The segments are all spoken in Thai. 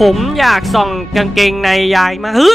ผมอยากส่องกางเกงในยายมาฮึ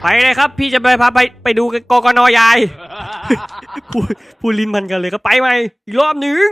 ไปเลยครับ พี่จะไปพาไปไปดูกกนยาย พูดพูดลิ้นพันกันเลยครับไปไหมอีกรอบหนึ่ง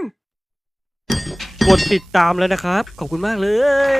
กดติดตามแล้วนะครับ ขอบคุณมากเลย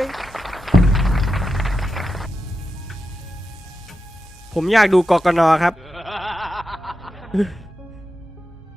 ผมอยากดูกกนครับ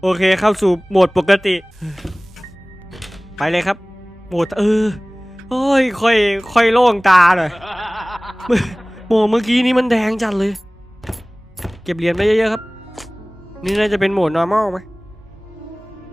โอเคเข้าสู่โหมดปกติ ไปเลยครับ โหมดเออโอ้ยค่อยค่อยโล่งตาหน่อยโหมดเมื่อกี้นี้มันแดงจัดเลย เก็บเหรียญไปเยอะๆครับ นี่น่าจะเป็นโหมด normal ไหม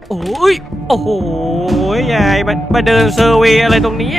โอ้ยโอ้โหยายมามาเดินเซอร์เวย์อะไรตรงนี้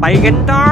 ไปกันต่อ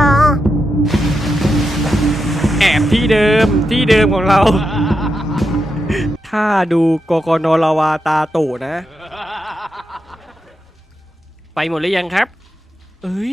แอบที่เดิมที่เดิมของเรา ถ้าดูกกนลาวาตาโตนะ ไปหมดหรือยังครับ เอ้ย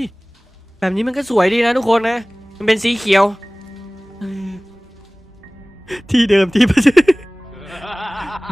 แบบนี้มันก็สวยดีนะทุกคนนะ มันเป็นสีเขียวเออที่เดิมที่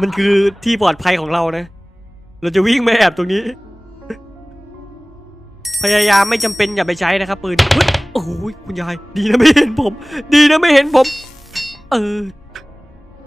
มันคือที่ปลอดภัยของเรานะ เราจะวิ่งไม่แอบตรงนี้ พยายามไม่จำเป็นอย่าไปใช้นะครับปืนเฮ้ยโอ้ยคุณยาย ดีนะไม่เห็นผม ดีนะไม่เห็นผม เออ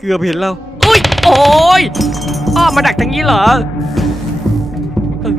เกือบเห็นเราอุ้ยโอ้ยอ้อมมาดักทางนี้เหรอเออ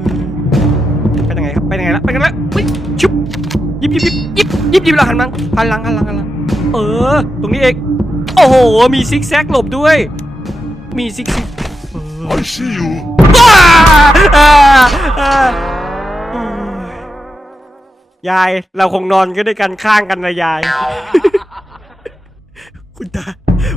ไปยังไงครับไปยังไงละไปกันละอุ้ยชุบยิบยิบยิบยิบยิบยิบเราหันมังหันหลังหันหลังหันหลังเออ ตรงนี้เองโอ้โหมีซิกแซกหลบด้วย มีซิกแซก I see you. อ้าอ่าอ่าอืมยาย เราคงนอนก็ด้วยกันข้างกันนะยาย คุณตา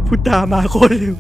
คุณตามาโคนเร็ว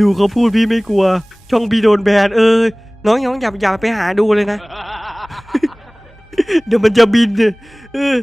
ดูเขาพูดพี่ไม่กลัว ช่องพี่โดนแบนเออ น้องน้องอย่าอย่าไปหาดูเลยนะ เดี๋ยวมันจะบินเนี่ยเออ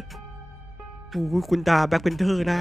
โอ้ยคุณตาแบ็คเพนเทอร์หน้า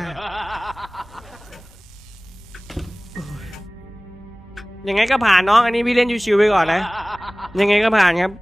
ยังไงก็ผ่านน้องอันนี้พี่เล่นยูชิวไปก่อนนะ ยังไงก็ผ่านครับ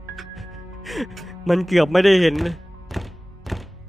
มันเกือบไม่ได้เห็นเลย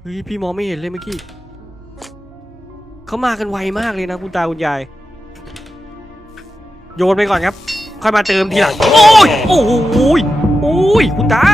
เฮ้ยพี่มองไม่เห็นเลยเมื่อกี้ เขามากันไวมากเลยนะคุณตาคุณยาย โยนไปก่อนครับ ค่อยมาเติมทีหลัง โอ้ย โอ้ยโอ้ยคุณตา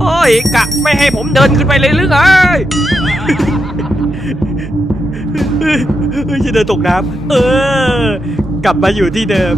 โอ้ยกะไม่ให้ผมเดินขึ้นไปเลยหรือไงจะเดินตกน้ำเออ กลับมาอยู่ที่เดิม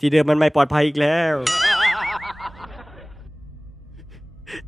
ที่เดิมมันไม่ปลอดภัยอีกแล้ว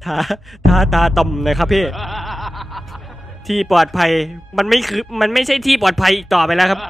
ท้าท้าตาต่อมหนะครับพี่ ที่ปลอดภัย มันไม่คือ มันไม่ใช่ที่ปลอดภัยอีกต่อไปแล้วครับ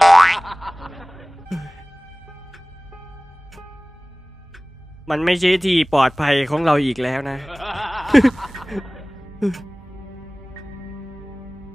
มันไม่ใช่ที่ปลอดภัยของเราอีกแล้วนะ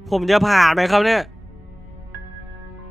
ผมจะผ่านไปครับเนี่ย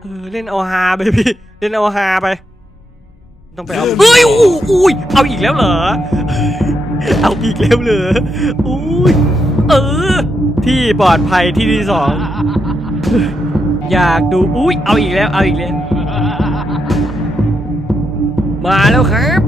เออเล่นเอาฮาไปพี่ เล่นเอาฮาไป ต้องไปเอาเฮ้ยอู้อุ้ยเอาอีกแล้วเหรอ เอาอีกแล้วเหรออุ้ยเออ ที่ปลอดภัยที่ที่สองอยากดูอุ้ยเอาอีกแล้วเอาอีกแล้วมาแล้วครับ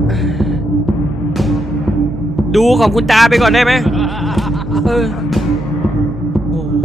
ดูของคุณตาไปก่อนได้ไหมเออโอ้ย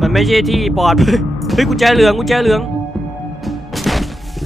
มันไม่ใช่ที่ปลอดเฮ้ยกุญแจเหลืองกุญแจเหลือง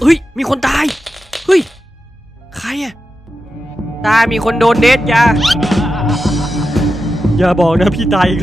เฮ้ยมีคนตาย เฮ้ย ใครอะตามีคนโดนเดทยาอย่าบอกนะพี่ตายอีก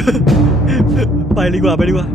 ไปดีกว่าไปดีกว่า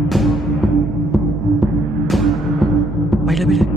ไปเลยไปเลย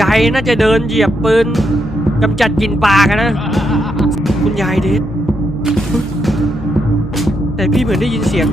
ยายน่าจะเดินเหยียบปืนกำจัดกลิ่นปากอะนะ คุณยายเดทแต่พี่เหมือนได้ยินเสียง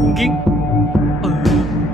กุ้งกิ้งเออ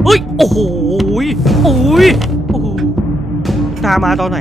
เฮ้ย โอ้โหยโอ้ยโอ้โห ตามาตอนไหน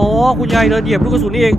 อ๋อ คุณยายเดินเหยียบลูกกระสุนนี่เอง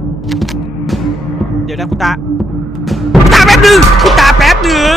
เดี๋ยวนะคุณตา คุณตาแป๊บหนึ่งคุณตาแป๊บหนึ่ง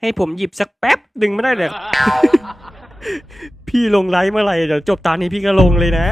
ให้ผมหยิบสักแป๊บหนึ่งไม่ได้เลยพี่ลงไลฟ์เมื่อไหร่เดี๋ยวจบตอนนี้พี่ก็ลงเลยนะ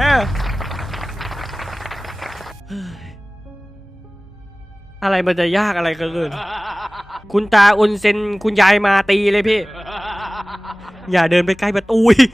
อะไรมันจะยากอะไรกันเกินคุณตาอุนเซนคุณยายมาตีเลยพี่ อย่าเดินไปใกล้ประตูอีก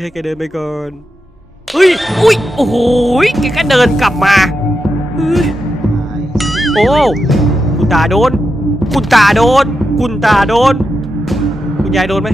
ให้แกเดินไปก่อนเฮ้ยอุ้ยโอ้โหแกก็เดินกลับมาเฮ้ยโอ้คุณตาโดนคุณคุณตาโดน คุณตาโดน คุณยายโดนไหม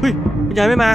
เฮ้ยคุณยายไม่มา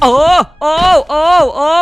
โอ้โอ้โอ้โอ้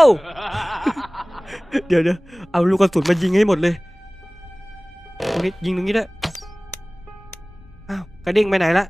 เดี๋ยวเดี๋ยวเอาลูกกระสุนมายิงให้หมดเลยตรงนี้ยิงตรงนี้ด้วยอ้าวกระเด้งไปไหนละ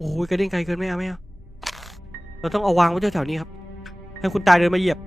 โอ้ยกระเด้งไกลเกินไม่เอาไม่เอาเราต้องเอาวางไว้แถวๆนี้ครับ ให้คุณตาเดินมาเหยียบ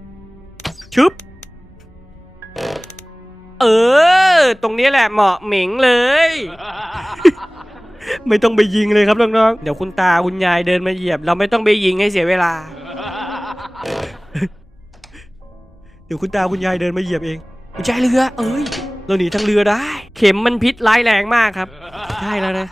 ชึบ เออ ตรงนี้แหละเหมาะเหม็งเลย ไม่ต้องไปยิงเลยครับน้องๆ เดี๋ยวคุณตาคุณยายเดินมาเหยียบ เราไม่ต้องไปยิงให้เสียเวลา เดี๋ยวคุณตาคุณยายเดินมาเหยียบเองคุณชายเรือ เอ้ย เราหนีทางเรือได้ เข็มมันพิษร้ายแรงมากครับ ใช่แล้วนะ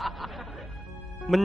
มัน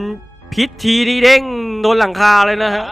พิษทีนี่เด้งโดนหลังคาเลยนะฮะ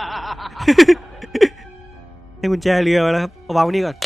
ให้กุญแจเรือมาแล้วครับเอาวางไว้นี่ก่อน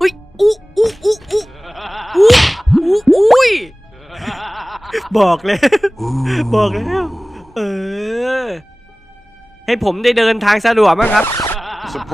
อุ้ยอู้อู้อู้อู้อู้อู้อุ้ยบอกเลย บอกแล้ว เออ ให้ผมได้เดินทางสะดวกมั้างครับ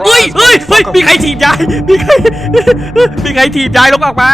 เฮ้ย Surprise! เฮ้ยเฮ้ย motherfucker. มีใครถีบยาย มีใคร มีใครถีบยายลงออกมา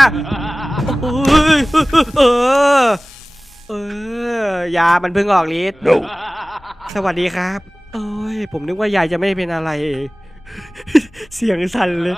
เอ้ยเออ เออยามันเพิ่งออกฤทธิ์ No. สวัสดีครับ โอ้ย ผมนึกว่ายายจะไม่เป็นอะไร เสียงสั่นเลย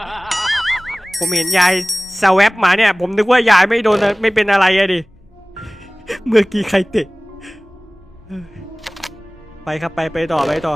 ผมเห็นยายสแวบมาเนี่ย ผมนึกว่ายายไม่โดนไม่เป็นอะไรอะดิ เมื่อกี้ใครเตะเอ้ยไปครับไปไปต่อไปต่อ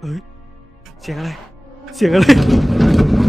เฮ้ย เสียงอะไร เสียงอะไร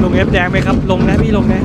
ลงเอฟแดงไหมครับ ลงนะพี่ลงนะ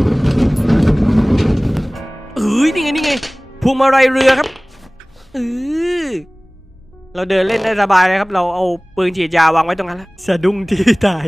พวงมาลัยเรือครับเออเราเดินเล่นได้สบายเลยครับ เราเอาปืนฉีดยาวางไว้ตรงนั้นแล้วสะดุ้งที่ตาย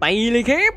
ไปเลยครับ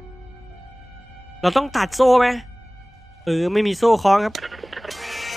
เราต้องตัดโซ่ไหมเออ ไม่มีโซ่คล้องครับ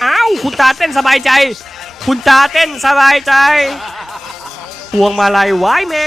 อ้าวคุณตาเต้นสบายใจ คุณตาเต้นสบายใจพวงมาลัยไหว้แม่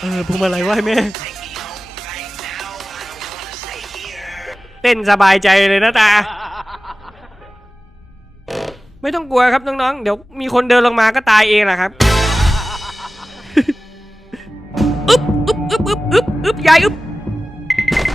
เออพวงมาลัยไหว้แม่เต้นสบายใจเลยนะตา ไม่ต้องกลัวครับน้องๆ เดี๋ยวมีคนเดินลงมาก็ตายเองแหละครับ อึ๊บอึ๊บอึ๊บอึ๊บอึ๊บอึ๊บยายอึ๊บ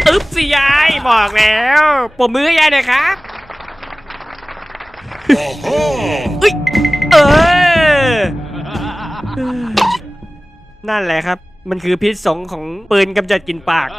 อึ๊บสิยายบอกแล้วปมมือให้ยายหน่อยครับ Aha! เอ้ยเออ นั่นแหละครับ มันคือพิษสงของปืนกำจัดกลิ่นปาก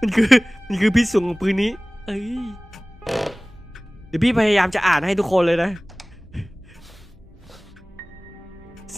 มันคือ มันคือพิษสงของปืนนี้ เอ้ยเดี๋ยวพี่พยายามจะอ่านให้ทุกคนเลยนะ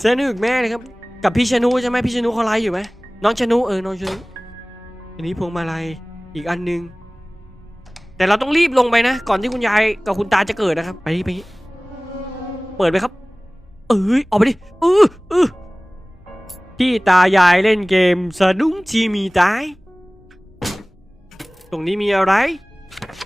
สนุกแม่เลยครับ กับพี่ชนุใช่ไหมพี่ชนุเขาไลฟ์อยู่ไหมน้องชนุเออน้องชนุอันนี้พวงมาลัยอีกอันหนึง แต่เราต้องรีบลงไปนะ ก่อนที่คุณยายกับคุณตาจะเกิดนะครับ ไปนี่ไปนี่เปิดไปครับ เอ้ยออกไปดิเออเออที่ตายายเล่นเกมสะดุ้งชีมีตาย ตรงนี้มีอะไร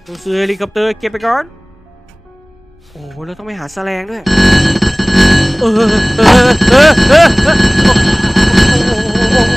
ต้องซื้อเฮลิคอปเตอร์เก็บไปก่อน โอ้เราต้องไปหาแสลงด้วยเออเออเออเออเออ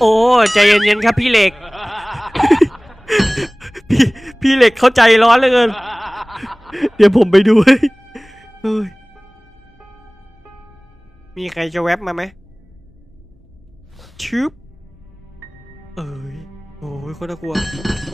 โอ้ใจเย็นๆครับพี่เหล็ก พี่พี่เหล็กเข้าใจร้อนเหลยเกิน เดี๋ยวผมไปดูเฮ้ยมีใครจะแวบมาไหมชึบเอ้ยโอ้ยคนน่ากลัว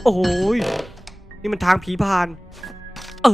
โอ้ยนี่มันทางผีผ่าน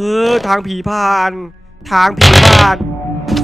ออ ทางผีผ่าน ทางผีผ่าน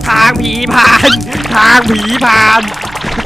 ทางผีผ่าน ทางผีผ่าน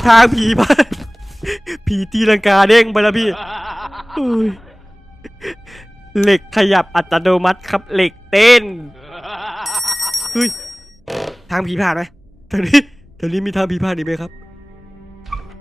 ทางผีผ่าน ผีตีลังกาเด้งไปแล้วพี่เหล็กขยับอัตโนมัติครับเหล็กเต้นเฮ้ยทางผีผ่านไหมแถวนี้แถวนี้มีทางผีผ่านอีกไหมครับ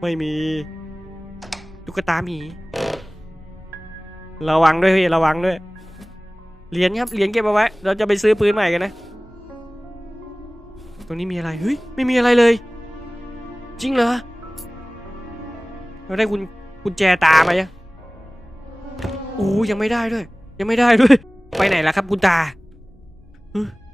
ไม่มีตุ๊กตาหมี ระวังด้วยพี่ระวังด้วย เหรียญครับเหรียญเก็บเอาไว้ เราจะไปซื้อปืนใหม่กันนะ ตรงนี้มีอะไรเฮ้ยไม่มีอะไรเลย จริงเหรอเราได้กุญกุญแจตามายังโอ้ยังไม่ได้ด้วย ยังไม่ได้ด้วย ไปไหนล่ะครับคุณตา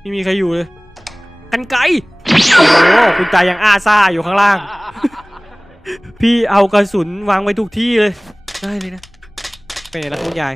ไม่มีใครอยู่เลยกันไกโอ้คุณตายังอาซ่าอยู่ข้างล่าง พี่เอากระสุนวางไว้ทุกที่เลย ได้เลยนะ ไปไหนล่ะคุณยาย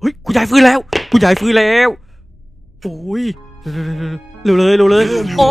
เฮ้ยคุณยายฟื้นแล้ว คุณยายฟื้นแล้วโอ้ยเร็วๆเลยเร็วๆเลย โอ้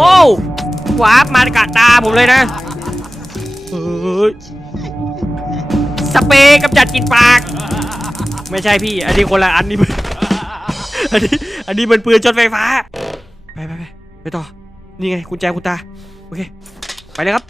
วาร์ปมากะตาผมเลยนะเฮ้ยสเปรย์กำจัดกลิ่นปาก ไม่ใช่พี่ อันนี้คนละอันนี้มันอันนี้อันนี้มันปืนช็อตไฟฟ้า ไปไปไปไปต่อ นี่ไงกุญแจคุณตา โอเค ไปเลยครับ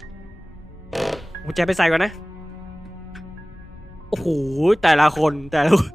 กุญแจไปใส่ก่อนนะ โอ้โห แต่ละคนแต่ละคน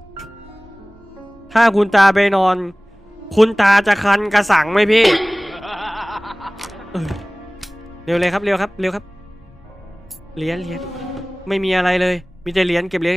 ถ้าคุณตาไปนอน คุณตาจะคันกระสังไหมพี่เร็วเลยครับเร็วครับเร็วครับเหรียญเหรียญไม่มีอะไรเลย มีแต่เหรียญเก็บเหรียญ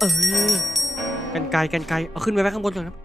เออกันไกลกันไกลเอาขึ้นไปไว้ข้างบนก่อนครับ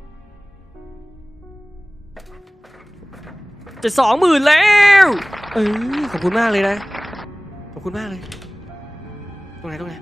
จะสองหมื่นแล้วเออขอบคุณมากเลยนะขอบคุณมากเลย ตรงไหนตรงไหน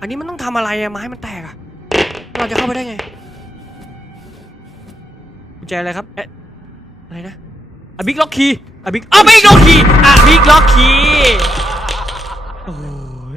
อันนี้มันต้องทำอะไรอะไม้มันแตกอะ เราจะเข้าไปได้ไงกุญแจอะไรครับเอ๊ะอะไรนะอะบิ๊กล็อกคีอะบิ๊กอะบิ๊กล็อกคีอะบิ๊กล็อกคีโอ้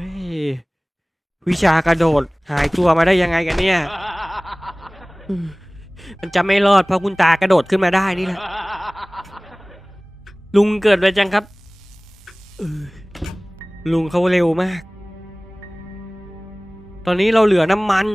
ยวิชากระโดดหายตัวมาได้ยังไงกันเนี่ยมันจะไม่รอดเพราะคุณตากระโดดขึ้นมาได้นี่แหละลุงเกิดไวจังครับลุงเขาเร็วมาก ตอนนี้เราเหลือน้ำมัน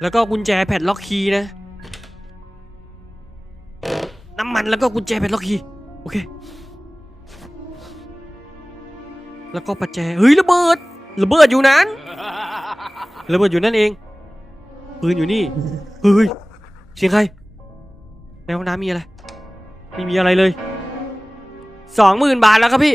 แล้วก็กุญแจแผ่นล็อกคีย์นะ น้ำมันแล้วก็กุญแจแผ่นล็อกคีย์โอเค แล้วก็ประแจเฮ้ยระเบิดระเบิดอยู่นั้นระเบิดอยู่นั่นเองปืนอยู่นี่เฮ้ยเสียงใครในห้องน้ำมีอะไรไม่มีอะไรเลยสองหมื่นบาทแล้วครับพี่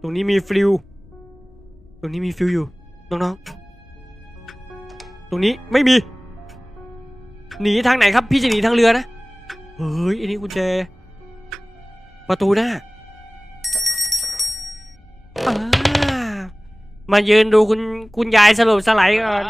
ตรงนี้มีฟิวตรงนี้มีฟิวอยู่น้องๆ รงนี้ไม่มี หนีทางไหนครับ พี่จะหนีทางเรือนะ เฮ้ยอันนี้กุญแจ ประตูหน้าอามายืนดูคุณคุณยายสลบสลายก่อน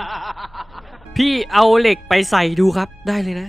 พี่เอาเหล็กไปใส่ดูครับได้เลยนะ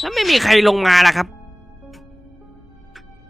แล้วไม่มีใครลงมาล่ะครับ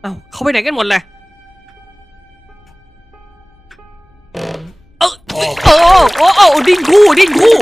เอ้าเขาไปไหนกันหมดเลย เออโอ้โอ้โอ้ดิ้นคู่ดิ้นคู่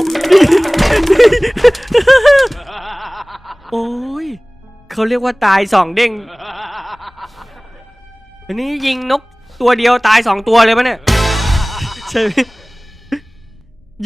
โอ้ยเขาเรียกว่าตายสองเด้ง อันนี้ยิงนกตัวเดียวตายสองตัวเลยปะเนี่ยใช่ไหม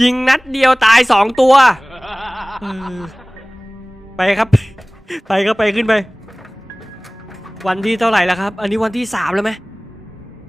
ยิงนัดเดียวตายสองตัวไปครับ ไปก็ไปขึ้นไป วันที่เท่าไหร่แล้วครับ อันนี้วันที่สามแล้วไหม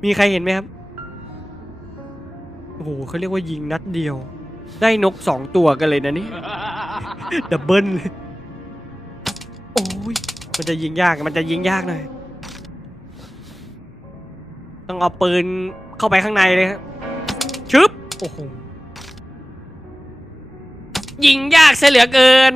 มีใครเห็นไหมครับ โอ้โหเขาเรียกว่ายิงนัดเดียว ได้นกสองตัวกันเลยนะนี่ ดับเบิลเลยโอ้ยมันจะยิงยากมันจะยิงยากหน่อยต้องเอาปืนเข้าไปข้างในเลยครับชึบโอ้โหยิงยากเสียเหลือเกิน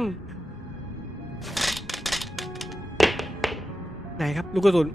ไหนครับ ลูกกระสุน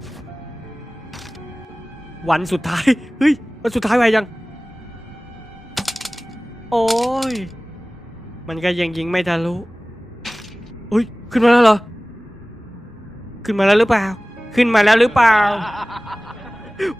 วันสุดท้าย เฮ้ย วันสุดท้ายไวยัง โอ้ย มันก็ยังยิงไม่ทะลุ อุ้ย ขึ้นมาแล้วเหรอ ขึ้นมาแล้วหรือเปล่า ขึ้นมาแล้วหรือเปล่า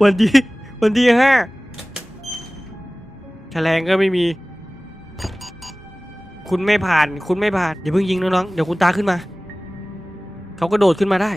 วันที่วันที่ห้าแฉลงก็ไม่มี คุณไม่ผ่าน คุณไม่ผ่าน อย่าเพิ่งยิงน้องๆ เดี๋ยวคุณตาขึ้นมา เขาก็โดดขึ้นมาได้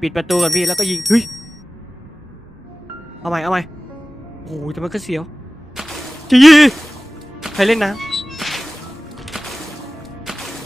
ปิดประตูกันพี่แล้วก็ยิง เฮ้ย เอาใหม่ เอาใหม่ โอ้โหแต่มันก็เสียวจีใครเล่นน้ำ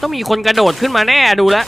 ต้องมีคนกระโดดขึ้นมาแน่ดูแล้ว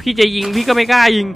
พี่จะยิงพี่ก็ไม่กล้ายิง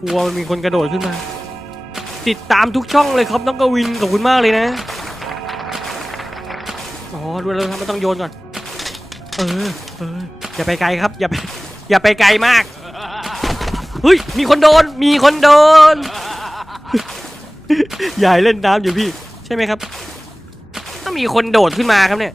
กลัวมันมีคนกระโดดขึ้นมา ติดตามทุกช่องเลยครับน้องกวินขอบคุณมากเลยนะอ๋อดูแล้วครับมันต้องโยนก่อน เออเอออย่าไปไกลครับ อย่าไปอย่าไปไกลมาก เฮ้ย มีคนโดน มีคนโดนยายเล่นน้ำอยู่พี่ ใช่ไหมครับ ถ้ามีคนโดดขึ้นมาครับเนี่ย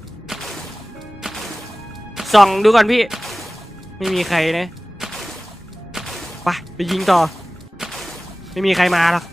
ส่องดูก่อนพี่ ไม่มีใครนะไปไปยิงต่อ ไม่มีใครมาหรอก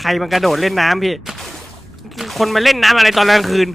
ใครมันกระโดดเล่นน้ำพี่ คนมาเล่นน้ำอะไรตอนกลางคืน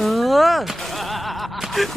เออ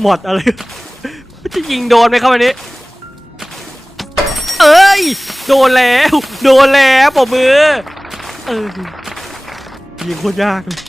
หมดอะไร จะยิงโดนไหมครับวันนี้ เอ้ย โดนแล้ว โดนแล้วปมมือ เออ ยิงโคตรยากเลย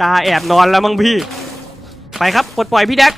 ตาแอบนอนแล้วมั้งพี่ ไปครับปลดปล่อยพี่แดก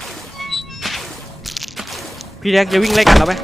พี่แดกจะวิ่งไล่กัดเราไหม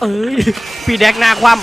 เอ้ย พี่แดกหน้าคว่ำ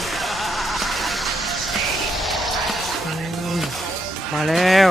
มาแล้ว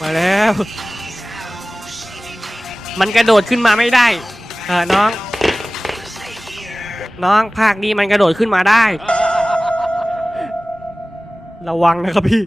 มาแล้ว มันกระโดดขึ้นมาไม่ได้ เออน้อง น้องภาคนี้มันกระโดดขึ้นมาได้ ระวังนะครับพี่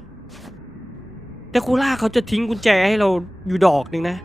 แต่คูล่าเขาจะทิ้งกุญแจให้เราอยู่ดอกหนึ่งนะ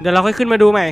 เดี๋ยวเราค่อยขึ้นมาดูใหม่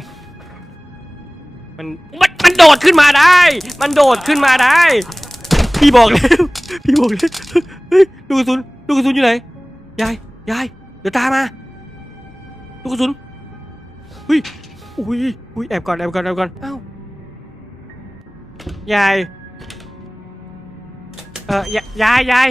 มันมันมันโดดขึ้นมาได้ มันโดดขึ้นมาได้ พี่บอกแล้วพี่บอกแล้วเฮ้ยลูกกระสุนลูกกระสุนอยู่ไหนยายยายเดี๋ยวตามมาลูกกระสุน เฮ้ยอุ้ยอุ้ยแอบก่อนแอบก่อนแอบก่อนเอ้ายายเออยายายยาย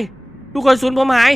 ลูกกระสุนผมหาย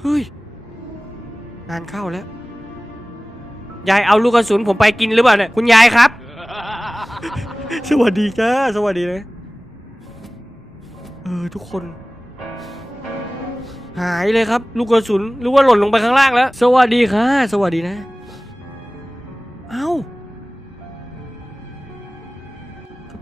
เฮ้ยงานเข้าแล้วยายเอาลูกกระสุนผมไปกินหรือเปล่าเนี่ยคุณยายครับ สวัสดีจ้าสวัสดีนะเออทุกคน หายเลยครับ ลูกกระสุนหรือว่าหล่นลงไปข้างล่างแล้ว สวัสดีค่ะ สวัสดีนะ เอ้า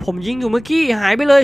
ผมยิงอยู่เมื่อกี้หายไปเลย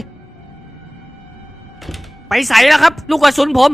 ไปใส่แล้วครับ ลูกกระสุนผม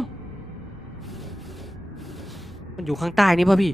มันอยู่ข้างใต้นี่ป่ะพี่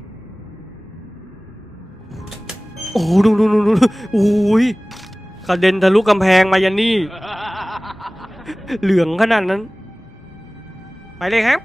โอ้ดูดูดูดูดูโอ้ยกระเด็นทะลุกำแพงมายันนี่ เหลืองขนาดนั้น ไปเลยครับ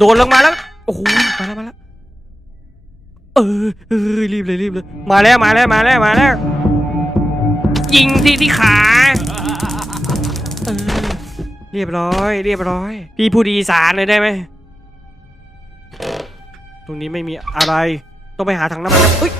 โดนลงมาแล้ว โอ้โห มาแล้วมาแล้ว เออเออรีบเลยรีบเลย มาแล้วมาแล้วมาแล้วมาแล้ว ยิงที่ที่ขา เออ เรียบร้อย เรียบร้อย พี่พูดอีสานเลยได้ไหม ตรงนี้ไม่มีอะไร ต้องไปหาถังน้ำมันครับเอ้ย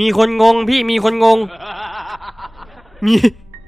มีคนงงพี่ มีคนงง มี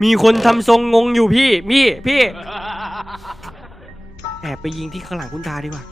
มีคนทำทรงงงอยู่พี่ พี่ พี่ แอบไปยิงที่ข้างหลังคุณตาดีกว่า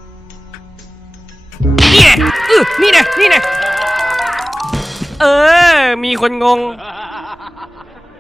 นี่แน่เออนี่แน่นี่แน่เออ มีคนงง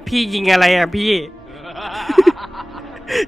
พี่ยิงอะไรอะพี่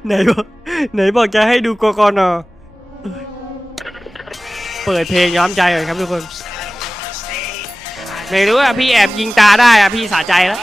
ไหนบอกไหนบอกจะให้ดูกกนเอ้ยเปิดเพลงย้อมใจหน่อยครับทุกคน ไม่รู้อะพี่แอบยิงตาได้อะพี่สะใจแล้ว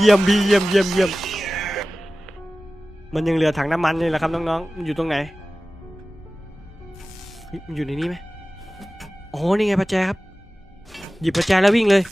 เยี่ยมพี่เยี่ยมเยี่ยมเยี่ยมมันยังเหลือถังน้ำมันนี่แหละครับน้องๆมันอยู่ตรงไหนมันอยู่ในนี้ไหมอ๋อนี่ไงประแจครับ หยิบประแจแล้ววิ่งเลย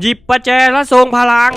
หยิบประแจแล้วทรงพลัง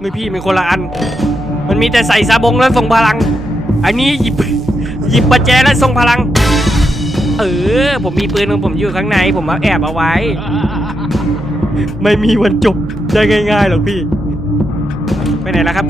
ไม่พี่เป็นคนละอัน มันมีแต่ใส่ซาบงแล้วทรงพลัง อันนี้หยิบหยิบประแจแล้วทรงพลัง เออ ผมมีปืนของผมอยู่ข้างใน ผมเอาแอบเอาไว้ ไม่มีวันจบได้ง่ายๆหรอกพี่ ไปไหนแล้วครับ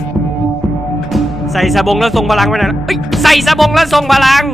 ใส่สบงแล้วทรงพลังไปไหนแล้วเอ้ยใส่สบงแล้วทรงพลัง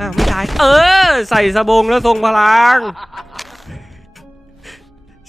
อ้าวไม่ตาย เออ ใส่สบงแล้วทรงพลัง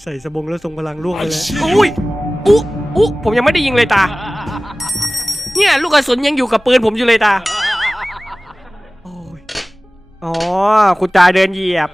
ใส่สบงแล้วทรงพลังล่วงไปแล้วอุ้ยอุ๊อุ๊ผมยังไม่ได้ยิงเลยตา เนี่ยลูกกระสุนยังอยู่กับปืนผมอยู่เลยตาโอ้ยอ๋อคุณตาเดินเหยียบ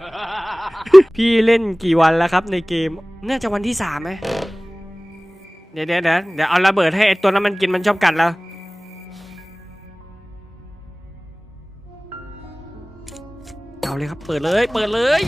พี่เล่นกี่วันแล้วครับในเกม น่าจะวันที่สามไหมเดี๋ยวเดี๋ยวเดี๋ยวเอาระเบิดให้ไอตัวนั้นมันกินมันชอบกัดแล้ว เอาเลยครับ เปิดเลย เปิดเลย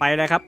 ไปเลยครับ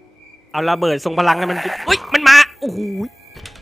เอาระเบิดทรงพลังให้มันกินอุ้ยมันมาโอ้โห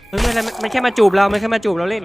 เฮ้ยไม่ไรมันมันแค่มาจูบเรา มันแค่มาจูบเราเล่น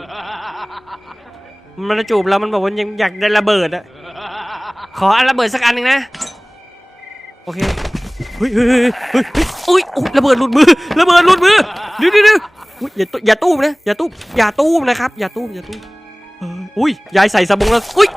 มันมาจูบเรา มันบอกว่ายังอยากได้ระเบิดอะขออันระเบิดสักอันหนึ่งนะ โอเคเฮ้ยเฮ้ยเฮ้ยเฮ้ยเฮ้ยอุ๊ยระเบิดหลุดมือระเบิดหลุดมือดี๋ยวดี๋ยวเดี๋ยวอุ๊ยอย่าตู้อย่าตู้มนะอย่าตู้มอย่าตู้มนะครับ อย่าตู้มอย่าตู้มอุ้ยยายใส่สบงแล้วอุ้ย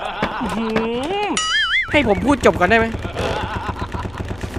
ให้ผมพูดจบก่อนได้ไหม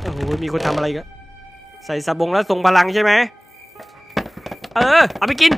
โอ้โหมีคนทำอะไรกันใส่สบงแล้วทรงพลังใช่ไหมเออเอาไปกิน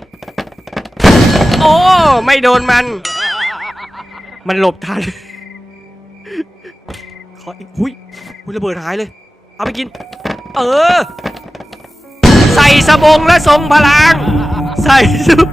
โอ้ไม่โดนมัน มันหลบทันขออีกหุ้ย หุยระเบิดหายเลย เอาไปกิน เออ ใส่สบงและทรงพลัง ใส่สบ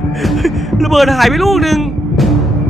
ระเบิดหายไปลูกหนึ่ง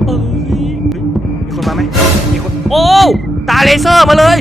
เอ้ยมีคนมาไหมมีคน โอ้ ตาเลเซอร์มาเลย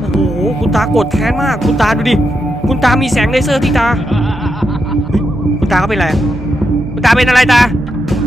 โอ้โห คุณตากดแค้นมาก คุณตาดูดิ คุณตามีแสงเลเซอร์ที่ตา คุณตาเขาเป็นอะไร คุณตาเป็นอะไรตา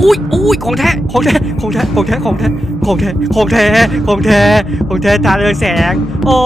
อุ้ยอุ้ยของแท้ของแท้ของแท้ของแท้ของแท้ของแท้ของแท้ของแท้ของแท้ตาเรืองแสง โอ้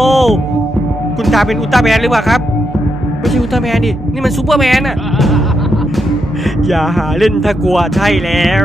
คุณตาเป็นอุลตร้าแมนหรือเปล่าครับไม่ใช่อุลตร้าแมนดินี่มันซูเปอร์แมนอะอย่าหาเล่นถ้ากลัวใช่แล้ว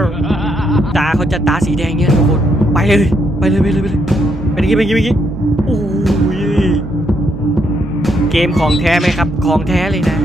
ตาเขาจะตาสีแดงเงี้ยทุกคนไปเลยไปเลยไปเลยไปเลยไปอย่างงี้ไปอย่างงี้ไปอกี้โอ้ยเกมของแท้ไหมครับ ของแท้เลยนะ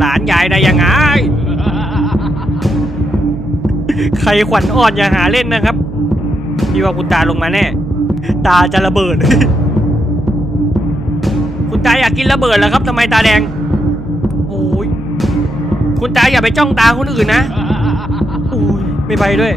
หลานยายได้ยังไง ใครขวัญอ่อนอย่าหาเล่นนะครับ พี่ว่าคุณตาลงมาแน่ ตาจะระเบิด คุณตาอยากกินระเบิดแล้วครับทำไมตาแดง โอ้ย คุณตาอย่าไปจ้องตาคนอื่นนะโอ้ยไม่ไปด้วย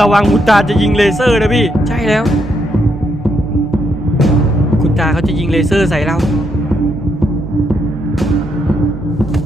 ระวังคุณตาจะยิงเลเซอร์นะพี่ ใช่แล้ว คุณตาเขาจะยิงเลเซอร์ใส่เรา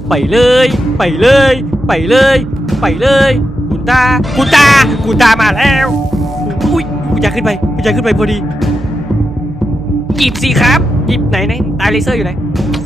ไปเลย ไปเลย ไปเลย ไปเลย คุณตา คุณตา คุณตามาแล้ว อุ้ยคุณยาขึ้นไปคุณยาขึ้นไปพอดี หยิบสิครับ หยิบไหนไหนตาเลเซอร์อยู่ไหน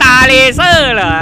ตาเลเซอร์เหรอ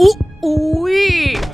อุ๊อุ้ย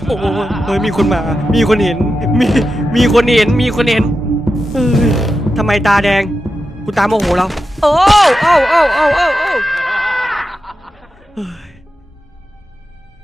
โอ้ยเฮ้ยมีคนมา มีคนเห็น มี มีคนเห็น มีคนเห็นเอ้ยทำไมตาแดง คุณตาโมโหเรา โอ้โอ้โอ้โอ้โอ้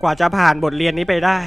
กว่าจะผ่านบทเรียนนี้ไปได้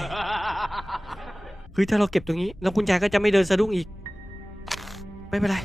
เฮ้ยถ้าเราเก็บตรงนี้แล้วคุณยายก็จะไม่เดินสะดุ้งอีก ไม่เป็นไร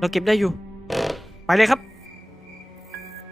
เราเก็บได้อยู่ ไปเลยครับ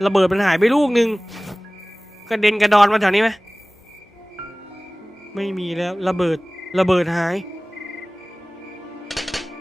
ระเบิดมันหายไปลูกหนึ่งกระเด็นกระดอนมาแถวนี้ไหมไม่มีแล้วระเบิดระเบิดหาย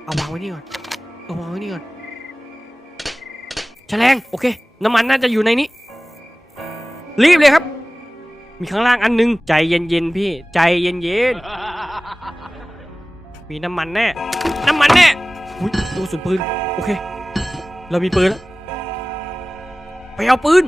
เอาวางไว้นี่ก่อนเอาวางไว้นี่ก่อนแฉลงโอเค น้ำมันน่าจะอยู่ในนี้ รีบเลยครับ มีข้างล่างอันหนึง ใจเย็นๆพี่ ใจเย็นๆ มีน้ำมันแน่ น้ำมันแน่อุ้ยดูสุนปืน โอเค เรามีปืนแล้ว ไปเอาปืน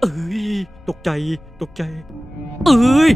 เอ้ย ตกใจ ตกใจ เอ้ย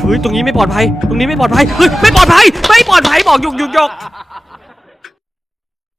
เฮ้ย ตรงนี้ไม่ปลอดภัย ตรงนี้ไม่ปลอดภัย เฮ้ย ไม่ปลอดภัย ไม่ปลอดภัย บอกหยุกหยุกหยก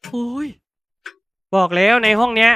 โอ้ย บอกแล้วในห้องเนี้ย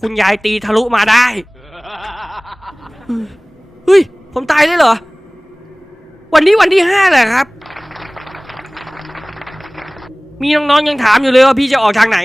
คุณยายตีทะลุมาได้ เฮ้ย ผมตายได้เหรอ วันนี้วันที่ห้าแหละครับ มีน้องๆยังถามอยู่เลยว่าพี่จะออกทางไหน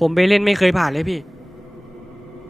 ผมไปเล่นไม่เคยผ่านเลยพี่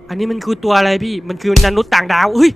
อันนี้มันคือตัวอะไรพี่ มันคือนานุษย์ต่างดาวเฮ้ย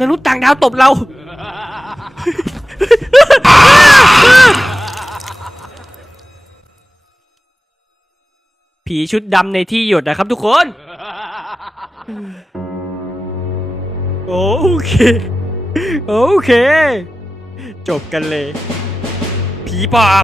นานุษย์ต่างดาวตบเราผีชุดดำในที่หยดนะครับทุกคน โอเค โอเค จบกันเลย ผีปอบ